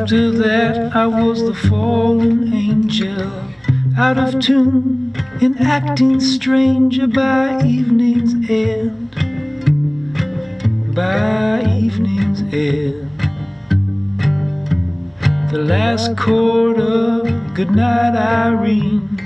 After that, I was the fallen angel, out of tune and acting stranger by evening's end. By evening's end. The last chord of Goodnight Irene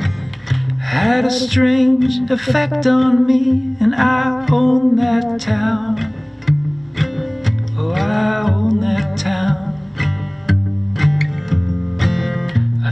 had a strange effect on me, and I own that town.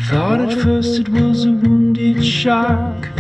I thought at first it was a wounded shark.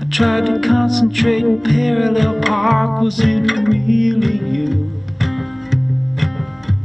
I tried to concentrate in parallel park. Was it really you?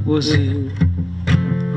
Was it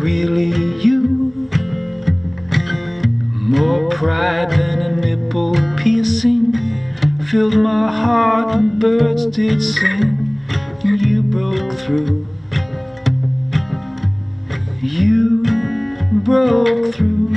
really you? More pride than a nipple piercing filled my heart, and birds did sing, and you broke through. You broke through.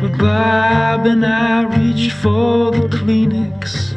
But Bob and I reached for the Kleenex.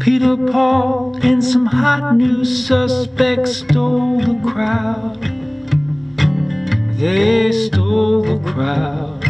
Peter, Paul, and some hot new suspects stole the crowd. They stole the crowd.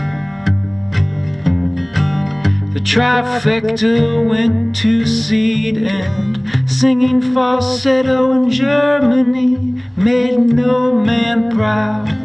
The trifecta went to seed and singing falsetto in Germany made no man proud.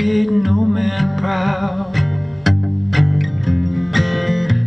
No man proud.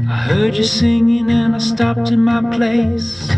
I heard you singing and I stopped in my place.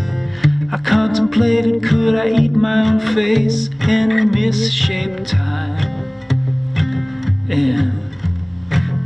I contemplated could I eat my own face in misshaped time. In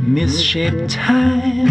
misshaped time.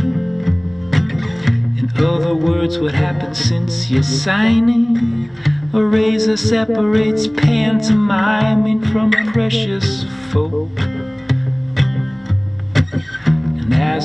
In other words, what happened since your signing? A razor separates pantomiming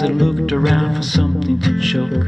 I looked around for something to choke,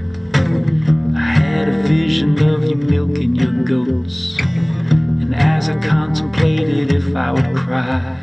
I had a vision of you milking your goats. And as I contemplated if I would cry,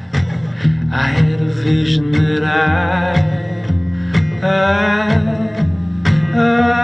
I had a vision that I, I, I,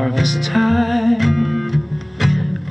harvest time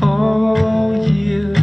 all year.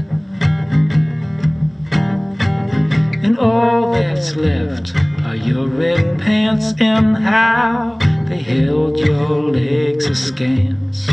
And all that's left are your red pants and how they held your legs askance.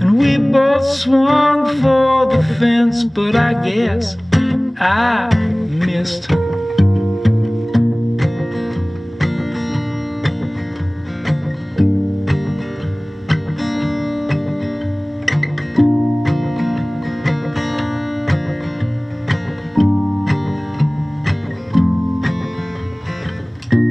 And we both swung for the fence, but I guess I missed